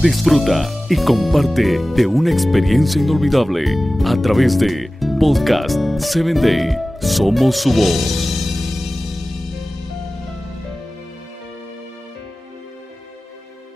Disfruta y comparte de una experiencia inolvidable a través de Podcast 7 Day. Somos su voz.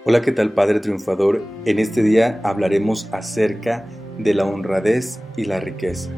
Hola, ¿qué tal Padre Triunfador? En este día hablaremos acerca de la honradez y la riqueza.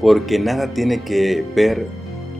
Porque nada tiene que ver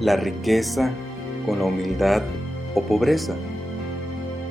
la riqueza con la humildad o pobreza.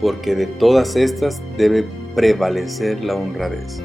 Porque de todas estas debe prevalecer la honradez.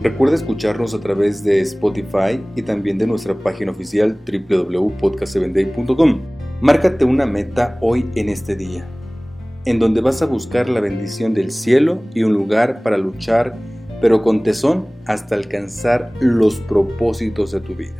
Recuerda escucharnos a través de Spotify y también de nuestra página oficial www.podcast7day.com. Márcate una meta hoy en este día en donde vas a buscar la bendición del cielo y un lugar para luchar, pero con tesón hasta alcanzar los propósitos de tu vida.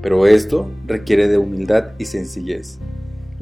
Pero esto requiere de humildad y sencillez.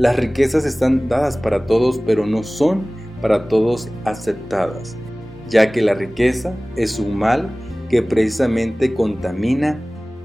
Las riquezas están dadas para todos, pero no son para todos aceptadas, ya que la riqueza es un mal que precisamente contamina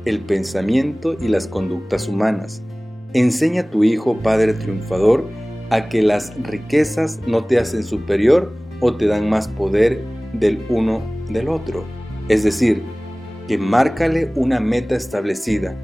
el pensamiento y las conductas humanas. Enseña a tu hijo, Padre Triunfador, a que las riquezas no te hacen superior o te dan más poder del uno del otro. Es decir, que márcale una meta establecida,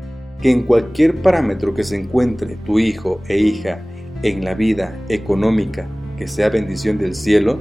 que en cualquier parámetro que se encuentre tu hijo e hija en la vida económica, que sea bendición del cielo,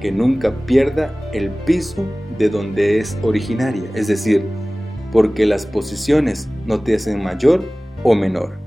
que nunca pierda el piso de donde es originaria, es decir, porque las posiciones no te hacen mayor o menor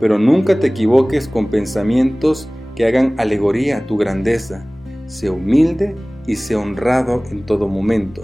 pero nunca te equivoques con pensamientos que hagan alegoría a tu grandeza. Sé humilde y sé honrado en todo momento.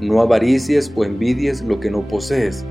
No avaricies o envidies lo que no posees,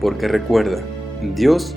porque recuerda, Dios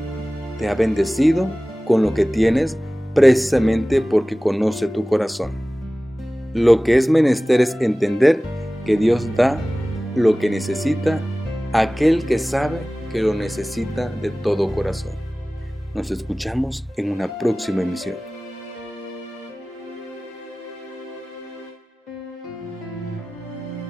te ha bendecido con lo que tienes precisamente porque conoce tu corazón. Lo que es menester es entender que Dios da lo que necesita aquel que sabe que lo necesita de todo corazón. Nos escuchamos en una próxima emisión.